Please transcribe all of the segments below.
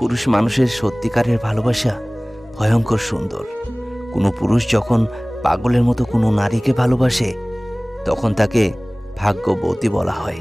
পুরুষ মানুষের সত্যিকারের ভালোবাসা ভয়ঙ্কর সুন্দর। কোনো পুরুষ যখন পাগলের মতো কোনো নারীকে ভালোবাসে, তখন তাকে ভাগ্যবতী বলা হয়।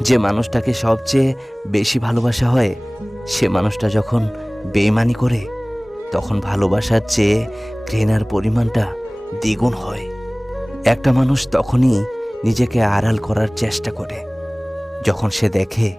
যে মানুষটাকে সবচেয়ে বেশি ভালোবাসা হয়, সে মানুষটা যখন বেইমানি করে, তখন ভালোবাসার চেয়ে ঘৃণার পরিমাণটা দ্বিগুণ হয়। একটা মানুষ তখনই নিজেকে আড়াল করার চেষ্টা করে, যখন সে দেখে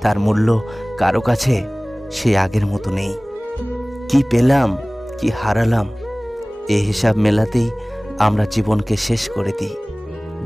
তার মূল্য কারও কাছে সে আগের মতো নেই। কি পেলাম, কি হারালাম, এ হিসাব মেলাতেই আমরা জীবনকে শেষ করে দিই,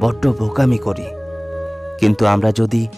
বড্ড বোকামি করি। কিন্তু আমরা যদি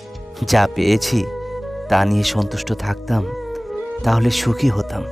যা পেয়েছি, তা নিয়ে সন্তুষ্ট থাকতাম, তাহলে সুখী হতাম।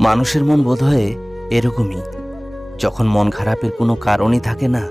মানুষের মন বোধহয় এরকমই। যখন মন খারাপের কোনো কারণই থাকে না,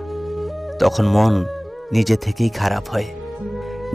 তখন মন নিজে থেকেই খারাপ হয়।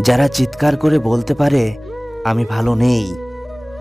যারা চিৎকার করে বলতে পারে, আমি ভালো নেই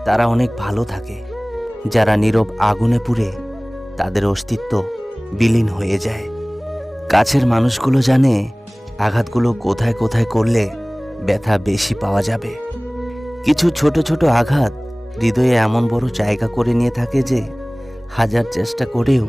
তারা অনেক ভালো থাকে। যারা নীরব আগুনে পুড়ে, তাদের অস্তিত্ব বিলীন হয়ে যায়। কাছের মানুষগুলো জানে, আঘাতগুলো কোথায় কোথায় করলে ব্যথা বেশি পাওয়া যাবে। কিছু ছোট ছোট আঘাত হৃদয়ে এমন বড় জায়গা করে নিয়ে থাকে যে, হাজার চেষ্টা করেও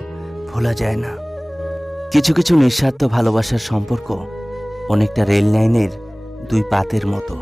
ভোলা যায় না। কিছু কিছু নিঃস্বার্থ ভালোবাসার সম্পর্ক অনেকটা রেল লাইনের দুই পাতের মতো।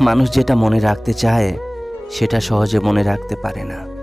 মানুষ যেটা মনে রাখতে চায় সেটা সহজে মনে রাখতে পারে না।